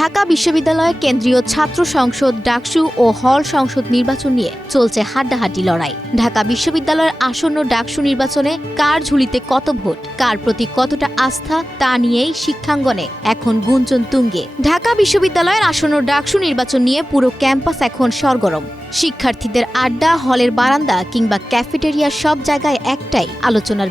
ঢাকা বিশ্ববিদ্যালয়ের কেন্দ্রীয় ছাত্র সংসদ, ডাকসু ও হল সংসদ নির্বাচন নিয়ে চলছে হাড্ডাহাড্ডি লড়াই। ঢাকা বিশ্ববিদ্যালয়ের আসন্ন ডাকসু নির্বাচনে কার ঝুলিতে কত ভোট, কার প্রতি কতটা আস্থা, তা নিয়েই শিক্ষাঙ্গনে এখন গুঞ্জন তুঙ্গে। ঢাকা বিশ্ববিদ্যালয়ের আসন্ন ডাকসু নির্বাচন নিয়ে পুরো ক্যাম্পাস এখন সরগরম। শিক্ষার্থীদের আড্ডা, হলের বারান্দা কিংবা ক্যাফেটেরিয়া সব জায়গায় একটাই আলোচনার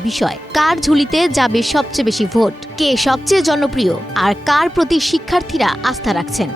বিষয়। কার ঝুলিতে যাবে সবচেয়ে বেশি ভোট? কে সবচেয়ে জনপ্রিয়? আর কার প্রতি শিক্ষার্থীরা আস্থা রাখছেন?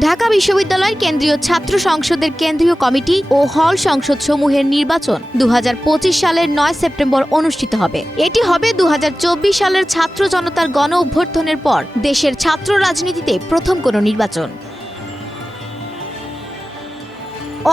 ঢাকা বিশ্ববিদ্যালয়ের কেন্দ্রীয় ছাত্র সংসদের কেন্দ্রীয় কমিটি ও হল সংসদ সমূহের নির্বাচন দু হাজার পঁচিশ সালের নয় সেপ্টেম্বর অনুষ্ঠিত হবে। এটি হবে দু হাজার চব্বিশ সালের ছাত্র জনতার গণ অভ্যর্থনের পর দেশের ছাত্র রাজনীতিতে প্রথম কোনো নির্বাচন।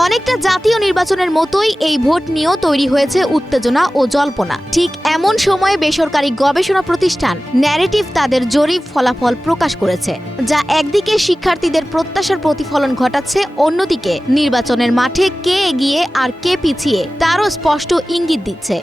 অনেকটা জাতীয় নির্বাচনের মতোই এই ভোট নিয়েও তৈরি হয়েছে উত্তেজনা ও জল্পনা। ঠিক এমন সময়ে বেসরকারি গবেষণা প্রতিষ্ঠান ন্যারেটিভ তাদের জরিপ ফলাফল প্রকাশ করেছে, যা একদিকে শিক্ষার্থীদের প্রত্যাশার প্রতিফলন ঘটাচ্ছে, অন্যদিকে নির্বাচনের মাঠে কে এগিয়ে আর কে পিছিয়ে তারও স্পষ্ট ইঙ্গিত দিচ্ছে।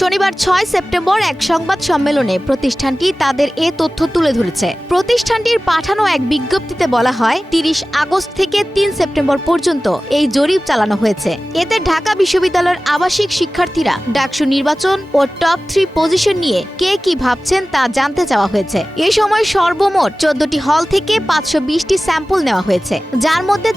শনিবার ছয় সেপ্টেম্বর এক সংবাদ সম্মেলনে প্রতিষ্ঠানটি তাদের এ তথ্য তুলে ধরেছে। প্রতিষ্ঠানটির পাঠানো এক বিজ্ঞপ্তিতে বলা হয়, তিরিশ আগস্ট থেকে তিন সেপ্টেম্বর পর্যন্ত এই জরিপ চালানো হয়েছে। এতে ঢাকা বিশ্ববিদ্যালয়ের আবাসিক শিক্ষার্থীরা ডাকসু নির্বাচন ও টপ থ্রি পজিশন নিয়ে কে কি ভাবছেন তা জানতে চাওয়া হয়েছে। এ সময় সর্বমোট চোদ্দটি হল থেকে পাঁচশো বিশটি স্যাম্পল নেওয়া হয়েছে, যার মধ্যে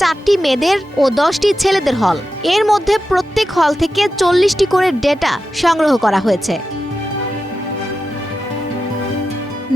চারটি মেয়েদের ও দশটি ছেলেদের হল। এর মধ্যে প্রত্যেক হল থেকে চল্লিশটি করে ডেটা সংগ্রহ করা হয়েছে।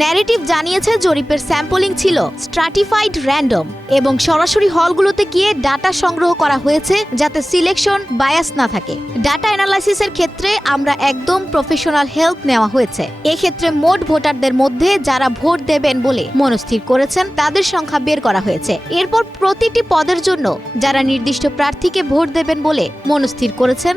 ন্যারেটিভ জানিয়েছে জরিপের স্যাম্পলিং ছিল স্ট্রাটিফাইড র্যান্ডম এবং সরাসরি হলগুলোতে গিয়ে ডাটা সংগ্রহ করা হয়েছে যাতে সিলেকশন বায়াস না থাকে। ডাটা অ্যানালাইসিসের ক্ষেত্রে আমরা একদম প্রফেশনাল হেল্প নেওয়া হয়েছে। এক্ষেত্রে মোট ভোটারদের মধ্যে যারা ভোট দেবেন বলে মনস্থির করেছেন, তাদের সংখ্যা বের করা হয়েছে। এরপর প্রতিটি পদের জন্য যারা নির্দিষ্ট প্রার্থীকে ভোট দেবেন বলে মনস্থির করেছেন,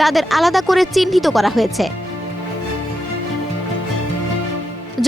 তাদের আলাদা করে চিহ্নিত করা হয়েছে।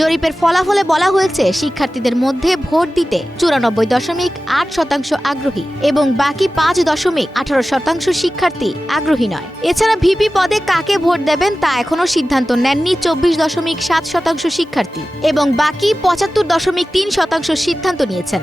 জরিপের ফলাফলে বলা হয়েছে, শিক্ষার্থীদের মধ্যে ভোট দিতে চুরানব্বই দশমিক আট শতাংশ আগ্রহী এবং বাকি পাঁচ দশমিক আঠারো শতাংশ শিক্ষার্থী আগ্রহী নয়। এছাড়া ভিপি পদে কাকে ভোট দেবেন তা এখনও সিদ্ধান্ত নেননি চব্বিশ দশমিক সাত শতাংশ শিক্ষার্থী এবং বাকি পঁচাত্তর দশমিক তিন শতাংশ সিদ্ধান্ত নিয়েছেন।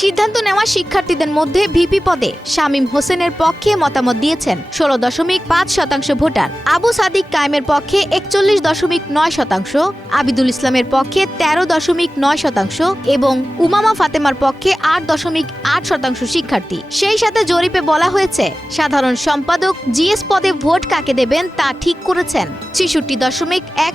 সিদ্ধান্ত নেওয়া শিক্ষার্থীদের মধ্যে ভিপি পদে শামীম হোসেনের পক্ষে মতামত দিয়েছেন ষোলো দশমিক পাঁচ শতাংশ ভোটার। আবু সাদিক কায়েমের পক্ষে একচল্লিশ দশমিক নয় শতাংশ, আবিদুল ইসলামের পক্ষে তেরো দশমিক নয় শতাংশ এবং উমামা ফাতেমার পক্ষে আট দশমিক আট শতাংশ শিক্ষার্থী। সেই সাথে জরিপে বলা হয়েছে, সাধারণ সম্পাদক জিএস পদে ভোট কাকে দেবেন তা ঠিক করেছেন। ছেষট্টি দশমিক এক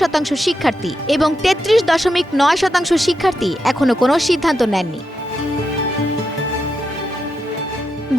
শতাংশ শিক্ষার্থী এবং তেত্রিশ দশমিক নয় শতাংশ শিক্ষার্থী এখনও কোনো সিদ্ধান্ত নেননি।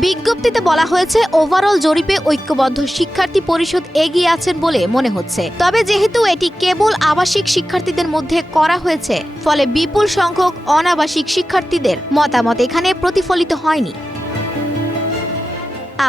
বিজ্ঞপ্তিতে বলা হয়েছে ওভারঅল জরিপে ঐক্যবদ্ধ শিক্ষার্থী পরিষদ এগিয়ে আছেন বলে মনে হচ্ছে। তবে যেহেতু এটি কেবল আবাসিক শিক্ষার্থীদের মধ্যে করা হয়েছে, ফলে বিপুল সংখ্যক অনাবাসিক শিক্ষার্থীদের মতামত এখানে প্রতিফলিত হয়নি।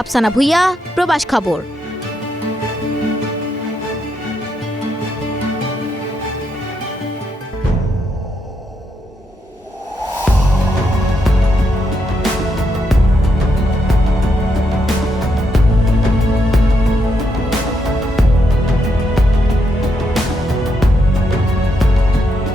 আফসানা ভুইয়া, প্রবাস খবর।